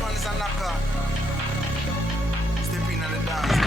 one is a knocker. Step in on the dance.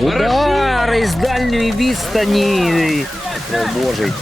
Удар із дальньої відстані. О, Божий.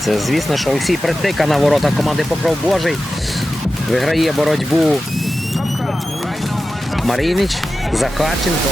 Це, звісно, що Олексій Притика на ворота команди Покров Божий. Виграє боротьбу Маринич, Захарченко.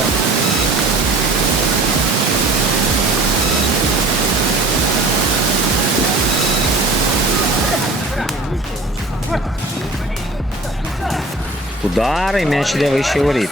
Удар і м'яч іде вище воріт.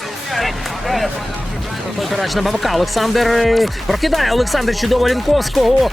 Передач на Бабака. Олександр е, прокидає Олександр чудово Лінковського.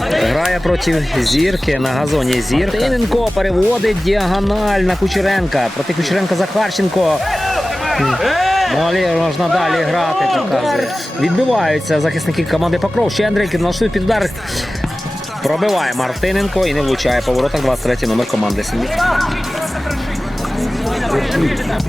Грає проти зірки на газоні зірка. Тиненко переводить діагональ на Кучеренка. Проти Кучеренка Захарченко. Малі можна далі грати, показує. Відбиваються захисники команди Покров. Щендрик налаштує під удар. Пробиває Мартиненко і не влучає по воротах 23 номер команди Синді.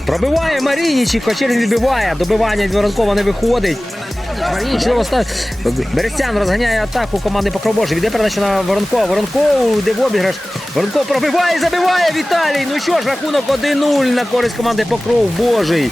Пробиває Марініч і Кочерін відбиває. Добивання від Воронкова не виходить. Берестян розганяє атаку команди Покров Божий. Віде передачу на Воронкова. Воронков йде в обіграш. Воронков пробиває, забиває Віталій. Ну що ж, рахунок 1-0 на користь команди Покров Божий.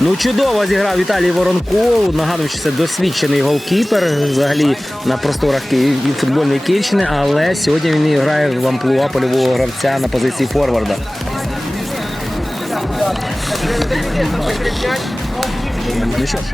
Ну чудово зіграв Віталій Воронков. Нагадую, що це досвідчений голкіпер взагалі на просторах футбольної Київщини, але сьогодні він грає в амплуа польового гравця на позиції форварда. Ну що ж,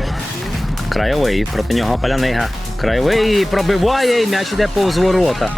краєвий проти нього Палянига. Краєвий пробиває і м'яч іде повз ворота.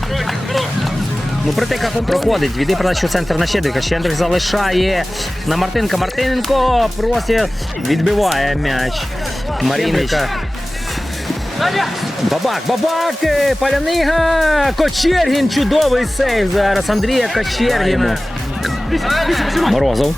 Ну, притика проходить. Віди передачу центр на Щедрика. Щедрик залишає на Мартинка. Мартиненко просить, відбиває м'яч. Марінич. Бабак, бабак, е, Палянига, Кочергін, чудовий сейв зараз. Андрія Кочергіна. Морозов.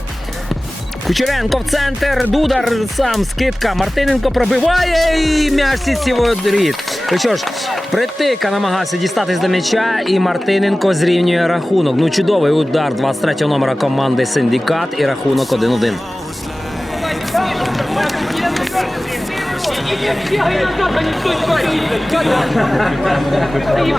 Кучеренко в центр, Дудар сам, скидка. Мартиненко пробиває і м'яч сітці воріт. Ну що ж, притика намагався дістатись до м'яча, і Мартиненко зрівнює рахунок. Ну, чудовий удар 23-го номера команди Синдикат і рахунок 1-1.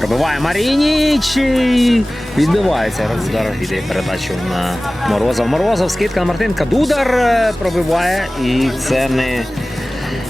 Пробиває Марініч. і Відбивається удар. Іде передачу на Морозов. Морозов, скидка на Мартинка. Дудар е, пробиває і це не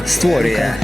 створює.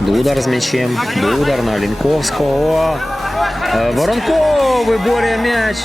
Дудар з м'ячем. Дудар на Лінковського. Е, Воронков виборює м'яч.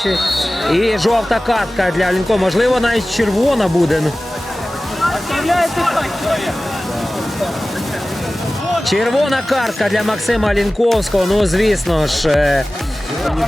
І жовта катка для Лінкова. Можливо, навіть червона буде. Червона картка для Максима Лінковського. Ну, звісно ж, е,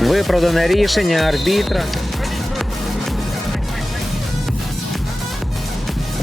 виправдане рішення арбітра.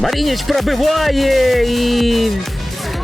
Марініч пробиває і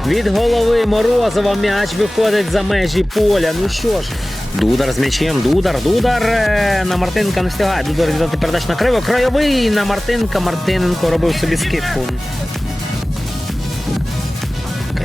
від голови Морозова м'яч виходить за межі поля. Ну що ж. Дудар з м'ячем, Дудар, Дудар е, на Мартинка не встигає. Дудар віддати передачу на криво. Крайовий на Мартинка. Мартиненко робив собі скидку.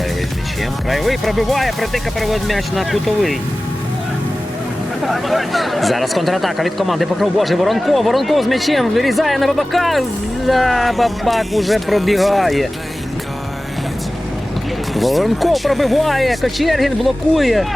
Краєвий з м'ячем. Краєвий пробиває, протика переводить м'яч на кутовий. Зараз контратака від команди Покров Божий. Воронко. Воронко з м'ячем вирізає на бабака. Бабак уже пробігає. Воронко пробиває. Кочергін блокує.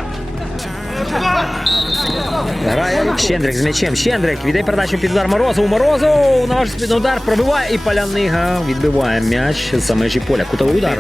Грає Щендрик з м'ячем. Щендрик віддає передачу під удар Морозову. Морозов наважиться під удар, пробиває і Палянига відбиває м'яч за межі поля. Кутовий удар.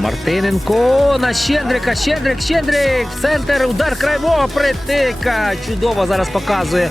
Мартиненко на Щендрика. Щендрик, Щендрик. В центр. Удар крайвого притика. Чудово зараз показує.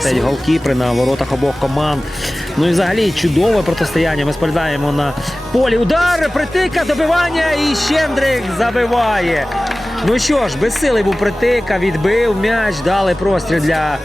Стоять голкіпри на воротах обох команд. Ну і взагалі чудове протистояння. Ми споглядаємо на полі. Удар, притика, добивання і Щендрик забиває. Ну що ж, безсилий був притика, відбив м'яч, дали простріл для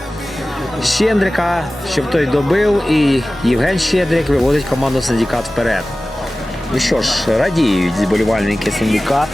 Щендрика, щоб той добив. І Євген Щедрик виводить команду Синдикат вперед. Ну що ж, радіють зболівальники Синдикат.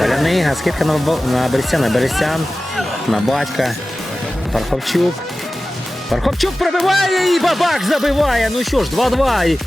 Полянига, скидка на, на Берестяна, Берестян, на батька, Парховчук. Парховчук пробиває і бабак забиває. Ну що ж, 2-2.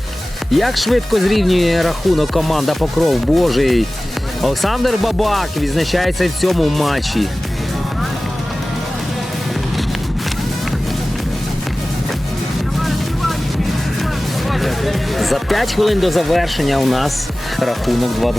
Як швидко зрівнює рахунок команда Покров Божий. Олександр Бабак відзначається в цьому матчі. За 5 хвилин до завершення у нас рахунок 2-2.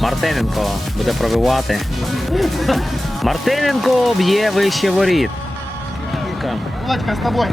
Мартиненко буде пробивати. Мартиненко б'є вище воріт. Владька, с тобой.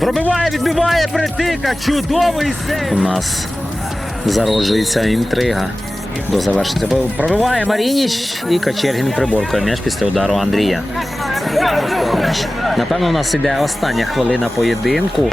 Пробиває, відбиває притика. Чудовий сейв. У нас зароджується інтрига. До завершення. Пробиває Марініч і Качергін приборкує м'яч після удару Андрія. Напевно, у нас іде остання хвилина поєдинку.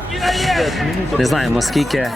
Не знаємо, скільки